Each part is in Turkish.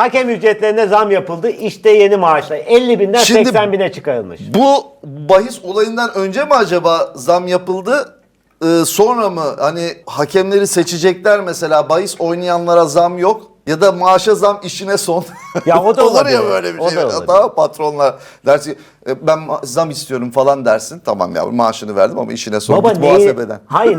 Hakem ücretlerine zam yapıldı. İşte yeni maaşlar. 50 binden Şimdi- 80 bine çıkarılmış. Bu bahis olayından önce mi acaba zam yapıldı? Ee, sonra mı hani hakemleri seçecekler mesela bahis oynayanlara zam yok ya da maaşa zam işine son. Ya o da Olur olabilir. ya böyle bir O şey. da olabilir. Daha patronlar dersin ki, "E, ben zam istiyorum falan dersin. Tamam ya maaşını verdim ama işine son Baba git neyi, muhasebeden. hayır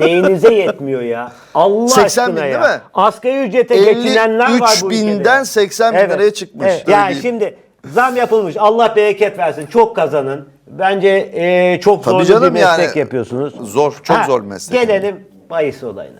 neyinize yetmiyor ya. Allah 80 bin aşkına değil ya. mi? Asgari ücrete geçinenler var bu 53 ülkede. binden 80 bin liraya çıkmış. Evet. Yani değil. şimdi zam yapılmış. Allah bereket versin. Çok kazanın. Bence e, çok zor bir meslek yani. yapıyorsunuz. Zor, çok zor bir meslek. Gelelim bahis olayına.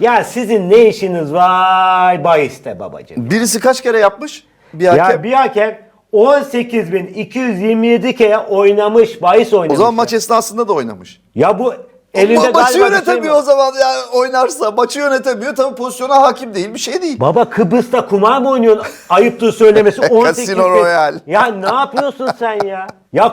Ya sizin ne işiniz var bahiste babacığım? Birisi kaç kere yapmış? Bir Ya hakem. bir hakem 18.227 kere oynamış, bahis oynamış. o zaman ya. maç esnasında da oynamış. Ya bu elinde Ma- maçı galiba şey mi yönetemiyor var? o zaman yani oynarsa. Maçı yönetemiyor. Tabii pozisyona hakim değil. Bir şey değil. Baba Kıbrıs'ta kumar mı oynuyorsun? Ayıptır söylemesi. 18 Casino Royale. Ya ne yapıyorsun sen ya? Ya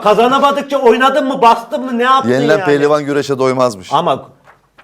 kazanamadıkça oynadın mı, bastın mı, ne yaptın Yenilen yani? pehlivan güreşe doymazmış. Ama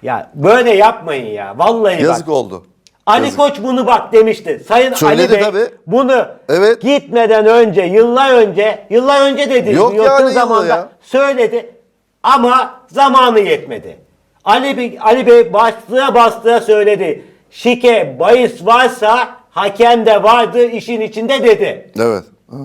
ya böyle yapmayın ya. Vallahi Yazık bak. oldu. Ali Yazık. Koç bunu bak demişti. Sayın Söyledi Ali Bey tabii. bunu Evet. gitmeden önce, yıllar önce, yıllar önce dedi. Yok ya, yakın ne yılı zamanda ya? söyledi. Ama zamanı yetmedi. Ali Bey, Ali Bey bastığa bastığa söyledi. Şike, bahis varsa hakem de vardı işin içinde dedi. Evet. Ha.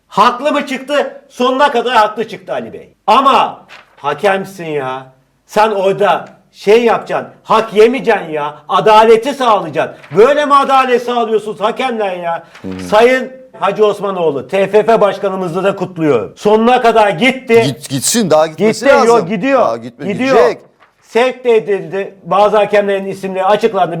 Haklı mı çıktı? Sonuna kadar haklı çıktı Ali Bey. Ama hakemsin ya. Sen orada şey yapacaksın. Hak yemeyeceksin ya. Adaleti sağlayacaksın. Böyle mi adalet sağlıyorsunuz hakemler ya? Sayın Hacı Osmanoğlu TFF başkanımızı da kutluyorum. Sonuna kadar gitti. Git, gitsin daha gitmesi gitti. lazım. Yok gidiyor. Daha gitme, gidiyor. gidecek. Sevk de edildi. Bazı hakemlerin isimleri açıklandı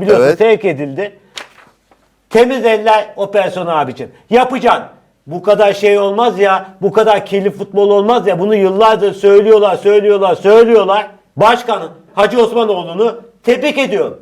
biliyorsun. Evet. Sevk edildi. Temiz eller operasyonu abicim. Yapacaksın. Bu kadar şey olmaz ya. Bu kadar kirli futbol olmaz ya. Bunu yıllardır söylüyorlar, söylüyorlar, söylüyorlar. Başkanın Hacı Osmanoğlu'nu tebrik ediyorum.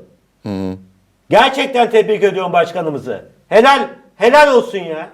Gerçekten tebrik ediyorum başkanımızı. Helal, helal olsun ya.